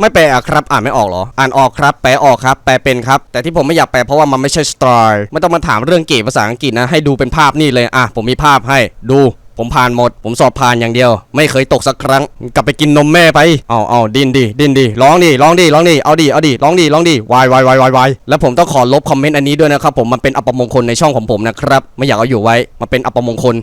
ไม่แปลอะครับ อ่านไม่ออกเหรอ อ่านออกครับ แปลออกครับ แปลเป็นครับ แต่ที่ผมไม่อยากแปลเพราะว่ามันไม่ใช่สไตล์ไม่ต้องมาถามเรื่องเกรดภาษาอังกฤษนะ ให้ดูเป็นภาพนี่เลย อะ ผมมีภาพให้ ดู ผมผ่านหมด ผมสอบผ่านอย่างเดียว ไม่เคยตกสักครั้ง กลับไปกินนมแม่ไป เอาเอาดินดิ ดินดิ ร้องดิ ร้องดิ ร้องดิ เอาดิ เอาดิ ร้องดิ ร้องดิ วายวายวายวายวาย แล้วผมต้องขอลบคอมเมนต์อันนี้ด้วยนะครับผม มันเป็นอัปมงคลในช่องของผมนะครับ ไม่อยากเอาอยู่ไว้ มันเป็นอัปมงคล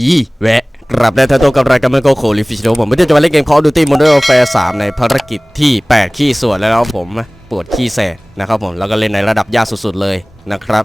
ยี่แวะ กลับได้ทันตัวกับรายการเมื่อโกโคลิฟิชโนผมไม่ได้จะมาเล่นเกม Call of Duty Modern Warfare 3 ในภารกิจที่ 8 ขี้ส่วนแล้วนะครับผมปวดขี้แสกนะครับผมแล้วก็เล่นในระดับยากสุดๆเลยนะครับ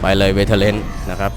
ไปเลยเวเทเลนนะครับ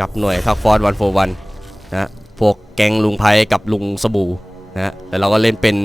กับหน่วยทักฟอร์ดวันโฟวันนะฮะพวกแก๊งลุงไพกับลุงสบู่นะฮะแล้วเราก็เล่นเป็น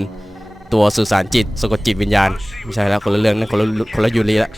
ตัวสื่อสารจิตสะกดจิตวิญญาณ ไม่ใช่แล้วคนละเรื่องนั่นคนละคนละยูรีละ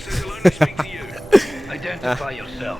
Identify yourself.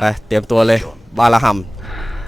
ไปเตรียมตัวเลยบาละหัม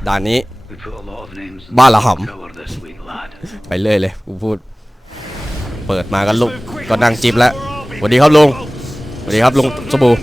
ด่านนี้ We put a lot of names Ba la hầm. cover this week, lad. ไปเรื่อยเลยกูพูด เปิดมาก็ลุกก็นั่งจิบแล้วสวัสดีครับลุงสวัสดีครับลุงสบู่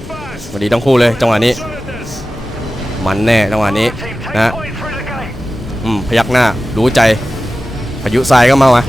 สวัสดีทั้งคู่เลยจังหวะนี้ มันแน่จังหวะนี้นะอืมพยักหน้ารู้ใจพายุทรายก็มาวะ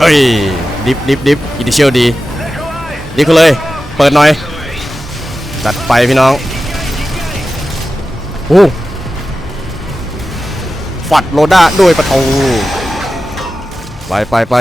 เฮ้ยดิฟดิฟดิฟอินิเชียลดีดิฟเขาเลย เปิดหน่อยจัดไปพี่น้อง โอ้ฝัดโลด้าด้วยประตูไปไปไป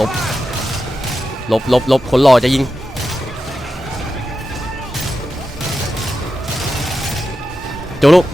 ลบลบลบลบคนหล่อจะยิงโจลูก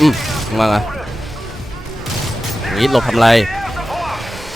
อืมมาไงนี่หลบทำไร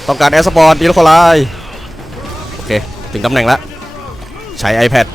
ต้องการแอสปอร์ตดีลคนไล ถึงตำแหน่งแล้วใช้ iPad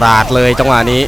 ราดเลยจังหวะนี้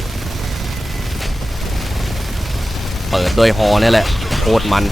เปิดด้วยฮอเนี่ยแหละโคตรมัน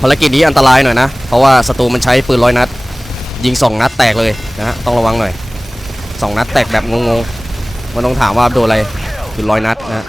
ภารกิจนี้อันตรายหน่อยนะ เพราะว่าศัตรูมันใช้ปืนร้อยนัด ยิงสองนัดแตกเลยนะฮะต้องระวังหน่อยสองนัดแตกแบบงงๆ มันต้องถามว่าโดนอะไรคือร้อยนัดนะ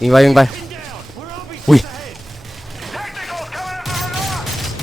ยิงไปยิงไป อุ้ย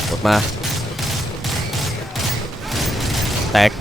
กดมา แตก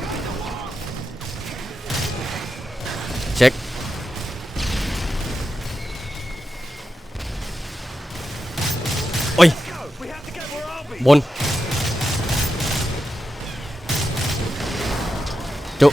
เช็ค โอ้ย บน จุ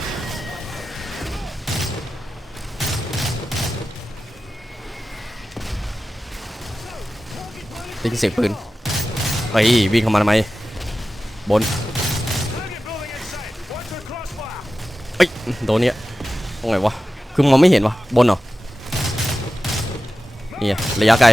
ได้ยินเสียงปืน ไปวิ่งเข้ามาทำไม บน อ้ยโดนเนี่ยตรงไหนวะคือมองไม่เห็นวะบนเหรอนี่ระยะไกล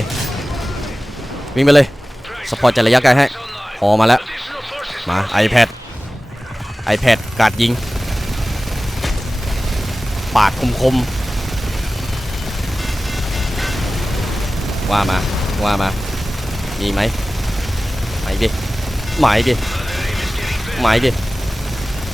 วิ่งไปเลยสปอร์ตจะระยะไกลให้พอมาแล้วมา iPad iPad กาดยิง ปาดคมคมว่ามาว่ามา มีไหมไหมดิไหมดิไหมดิ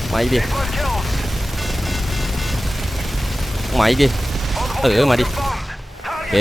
ไหมดิ หมดิ เออมาดิโอเค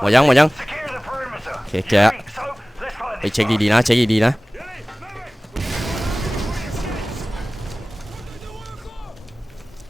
หมดยังหมดยังโอเคแกไปเช็คดีๆนะเช็คดีๆนะ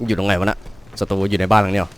อยู่ตรงไหนวะน่ะศัตรูอยู่ในบ้านหลังนี้เหรอ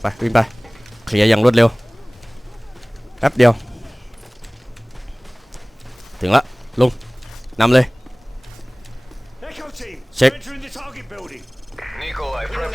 ไปวิ่งไปเคลียร์อย่างรวดเร็วแป๊บเดียว ถึงละลุงนำเลย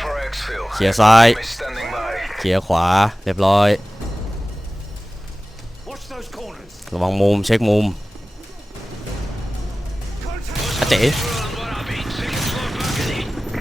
for exfil. เคลียร์ซ้าย Enemy standing by. เคลียร์ขวา เรียบร้อย Watch those corners. ระวังมุม เช็คมุม Contact. อาเจ๋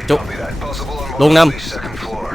Copy that. Possible on Long Nam. Police second floor.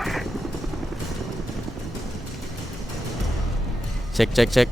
เช็คเช็คเช็ค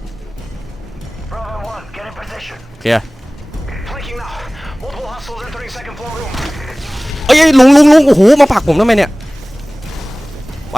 Bravo 1, get in position. เคลียร์ อ้ยเอ้ยลุงลุงลุงโอ้โหมาผลักผมทำไมเนี่ยไป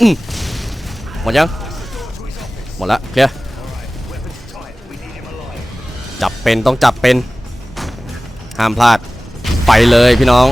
อืมหมดยังหมดละเคลียร์จับเป็นต้องจับเป็น ห้ามพลาดไปเลยพี่น้อง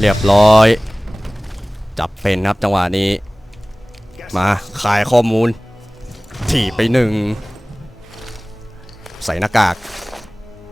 เรียบร้อย จับเป็นครับจังหวะนี้ มาขายข้อมูลถี่ไปหนึ่ง ใส่หน้ากาก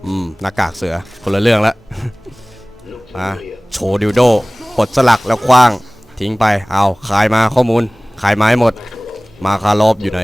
อืม หน้ากากเสือ คนละเรื่องละมาโชว์ดิวโดกดสลักแล้วคว้าง ทิ้งไป เอาขายมาข้อมูล ขายไม้หมด มาคารอบอยู่ไหน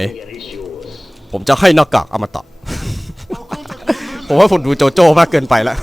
ผมจะให้หน้ากากอมตะ ผมว่าผมดูโจโจ้มากเกินไปแล้ว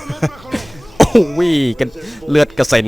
โอ้ยกันเลือดกระเซ็น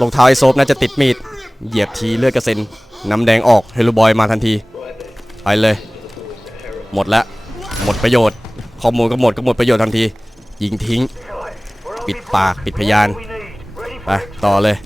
รองเท้าไอโซฟน่าจะติดมีด เหยียบทีเลือดกระเซ็นน้ำแดงออกเฮลูบอยมาทันที ไปเลย หมดแล้ว หมดประโยชน์ ข้อมูลก็หมดก็หมดประโยชน์ทันที ยิงทิ้ง ปิดปากปิดพยานไปต่อเลย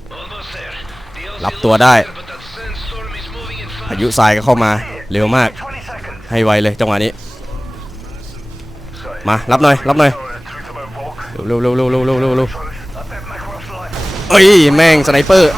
รับตัวได้พายุทรายก็เข้ามาเร็วมาก ให้ไวเลยจังหวะนี้ มารับหน่อยรับหน่อยเร็วเร็วเร็วเร็วเร็วเร็วเร็วเอ้ยแม่งสไนเปอร์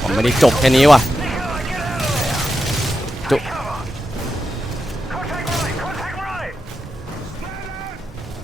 ผมไม่ได้จบแค่นี้ว่ะ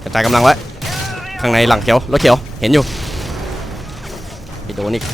กระจายกำลังไว้ ข้างในหลังเขียวรถเขียว เห็นอยู่ไปโดนอีก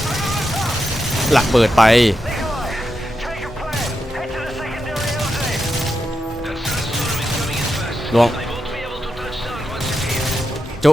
หลักเปิดไปลวง จุ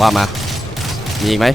ว่ามา มีอีกไหม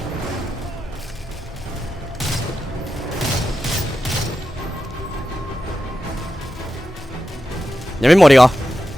ยังไม่หมดอีกเหรอ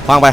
ฟังไป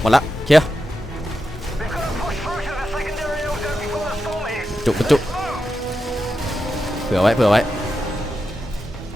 หมดละเคลียร์ We've got to push through to the secondary LZ before the storm hits. จุจุเผื่อไว้เผื่อไว้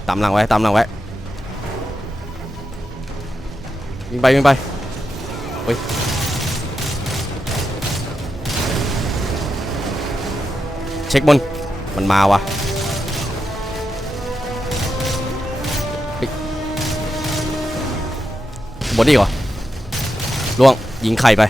ตามหลังไว้ตามหลังไว้วิ่งไปวิ่งไปเฮ้ยเช็คบนมันมาวะเบนนี่เหรอล่วงยิงไข่ไป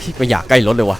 พี่ไม่อยากใกล้รถเลยวะ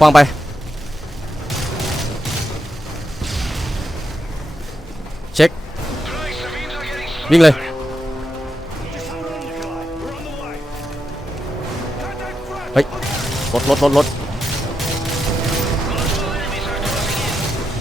วางไป เช็ค วิ่งเลยเฮ้ย รถรถรถรถ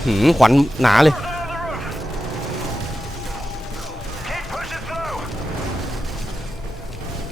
หืมขวัญหนาเลย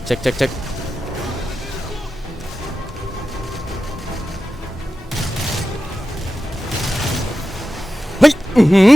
เช็คเช็คเช็คเฮ้ย อือหือ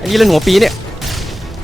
อันนี้เล่นหัวปีเนี่ย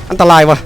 อันตรายว่ะ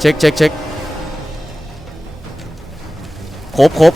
เช็คเช็คเช็คครบครบ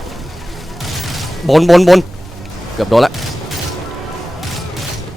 บนบนบนเกือบโดนละ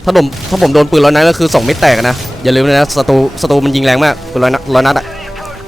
ถ้าผมถ้าผมโดนปืนร้อยนัดก็คือสองเม็ดแตกนะ อย่าลืมนะศัตรูศัตรูมันยิงแรงมากปืนร้อยนัดร้อยนัดอะ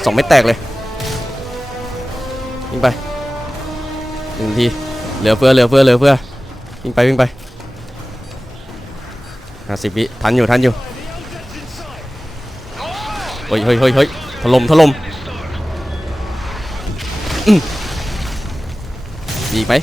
สองเม็ดแตกเลยยิงไปหนึ่งทีเหลือเฟือเหลือเฟือเหลือเฟือวิ่งไปวิ่งไปห้าสิบวิทันอยู่ทันอยู่เฮ้ยเฮ้ยเฮ้ยเฮ้ย ล่มถล่มมีไหม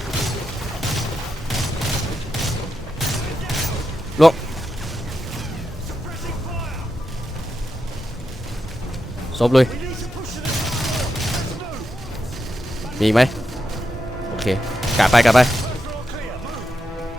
ล่วงซบเลยมีไหมโอเคกาดไปกาดไป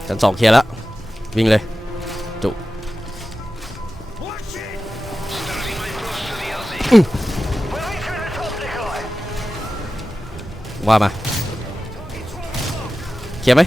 ชั้นสองเคลียร์แล้ววิ่งเลยจุ ว่ามาเคลียร์ไหม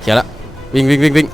เคลียร์แล้ววิ่งวิ่งวิ่งวิ่ง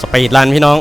สปีดรันพี่น้อง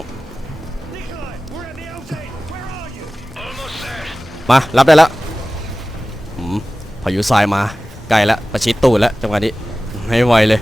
มารับได้แล้วอืมพายุทรายมาใกล้แล้วประชิดตูดแล้วจังหวะนี้ให้ไวเลย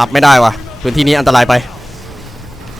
รับไม่ได้วะพื้นที่นี้อันตรายไป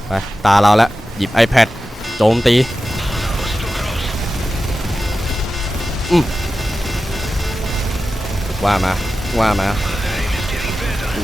ไปตาเราแล้วหยิบ iPad โจมตี ว่ามา ว่ามา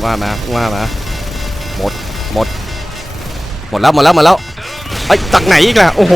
ว่ามา ว่ามา หมด หมด หมดแล้ว หมดแล้ว หมดแล้วไอ้จากไหนอีกล่ะ โอ้โห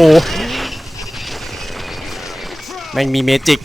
แม่งมีเมจิก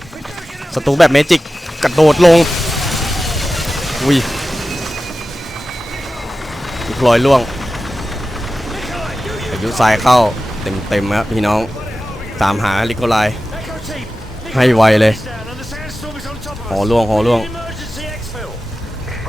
ศัตรูแบบเมจิก กระโดดลง อุ้ยลอยล่วงอายุทรายเข้าเต็มเต็มๆครับพี่น้อง ตามหาลิโกไล ให้ไวเลย Down and the sandstorm is on top of หอ us. ล่วงหอล่วง Emergency exfil.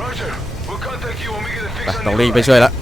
Roger. We'll contact you when we get a ไป fix on ต้อง the รีบไปช่วยแล้ว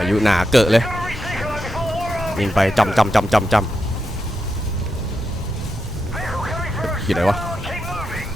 อายุหนาเกิดเลย Gotta recycle that before the war over. ยิงไปจำจำจำจำจ Vehicle coming through. ำอยู่ไหนวะ Keep moving.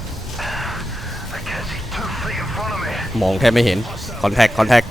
I can't see two feet in front of me. มองแทบไม่เห็นคอนแทคคอนแทค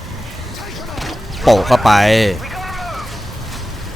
โปะเข้าไป We gotta move.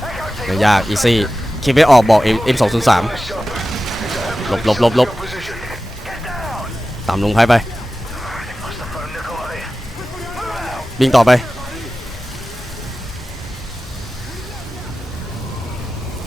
Echo team. ไม่ยากอีซี่คิดไม่ออกบอก M 2 0 3ห ลบหลบหลบหลบตามลงไพ่ไป Must have found Nikolai. วิ่งต่อไป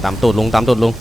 ตามตูดลงตามตูดลง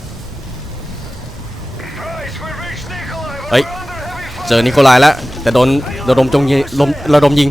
Christ, we reached Nikolai. but Ấy. we're under heavy fire. เจอนิโคลายแล้ว แต่โดนระดมจงยิงลมระดมยิง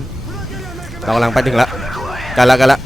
เรากำลังไปถึงแล้วกันแล้วกันแล้ว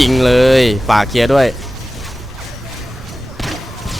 ยิงเลยฝากเคลียร์ด้วย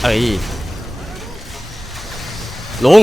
เอ้ย ลุง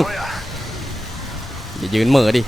อย่ายืนเหม่อดิ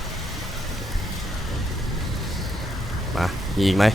มา มีอีกไหม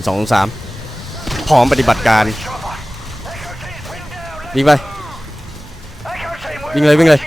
M203 พร้อมปฏิบัติการ วิ่งไป วิ่งเลยวิ่งเลย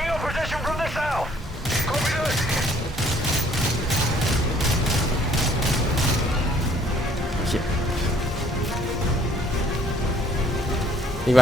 วิ่งไป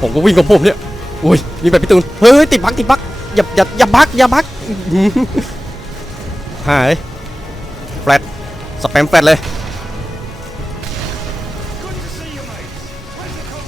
ผมก็วิ่งกับผมเนี่ย อุ้ยวิ่งไปพี่ตูน เฮ้ยติดบักติดบักอย่าอย่าอย่าบักอย่าบักหายแฟลตสแปมแฟลตเลย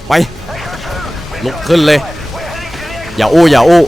ไป ลุกขึ้นเลย อย่าอู้อย่าอู้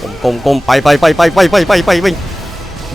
กลมกลมกลมไปไปไปไปไปไปไปไปไป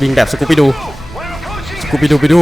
วิ่งแบบสกูปปี้ดูสกูปปี้ดูไปดู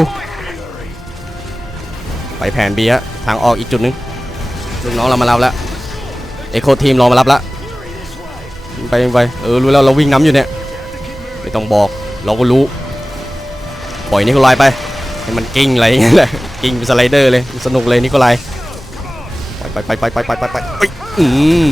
ไปแผน B ฮะทางออกอีกจุดนึงลูกน้องเรามาเรับแล้ว เอโคทีมรอมารับล้ววิ่งไปไปเออรู้แล้วเราวิ่งน้ำอยู่เนี่ยไม่ต้องบอกเราก็รู้ ปล่อยนิโคลายไปให้มันกิ้งอะไรอย่างเงี้ยแหละกิ้งเป็นสไลเดอร์เลยสนุกเลยนิโคลายไปไปไปไปไปไปไปเอ้ยอืม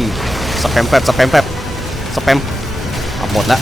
สแปมแฟบสแปมแฟบสแปมเอาหมดละ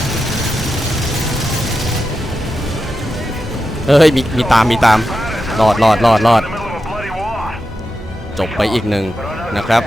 เฮ้ยมีมีตามมีตามรอดรอดรอดรอดจบไปอีกหนึ่งนะครับ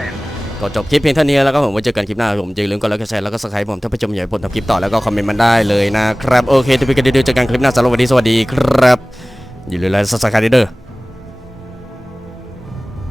ก็จบคลิปเพียงเท่านี้แล้วก็ผมไว้เจอกันคลิปหน้าผมอย่าลืมกดไลค์กดแชร์แล้วก็สไครต์ผมถ้าผู้ชมอยากให้ผมทำคลิปต่อแล้วก็คอมเมนต์มาได้เลยนะครับโอเคทุกคนเดี๋ยวเจอกันคลิปหน้าสำหรับวันนี้สวัสดีครับอย่าลืมไลค์ซับสไครต์เด้อ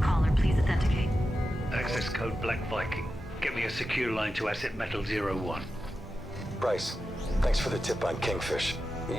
Caller, please authenticate. Access code Black Viking. Get me a secure line to Asset Metal Zero One. Bryce, thanks for the tip on Kingfish.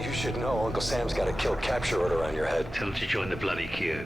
You should know Uncle Sam's got a kill capture order on your head. Tell him to join the bloody queue.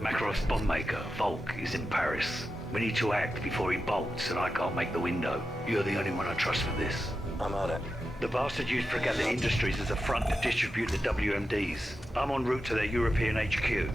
Makarov's bomb maker, Volk, is in Paris. We need to act before he bolts, and I can't make the window. You're the only one I trust for this. I'm on it. The bastard used Fregatta Industries as a front to distribute the WMDs. I'm en route to their European HQ.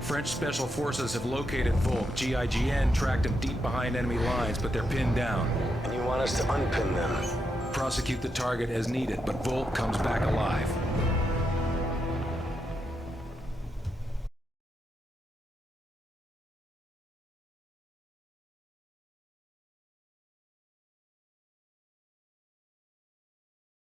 French special forces have located Volk. GIGN tracked him deep behind enemy lines, but they're pinned down. And you want us to unpin them. Prosecute the target as needed, but Volk comes back alive.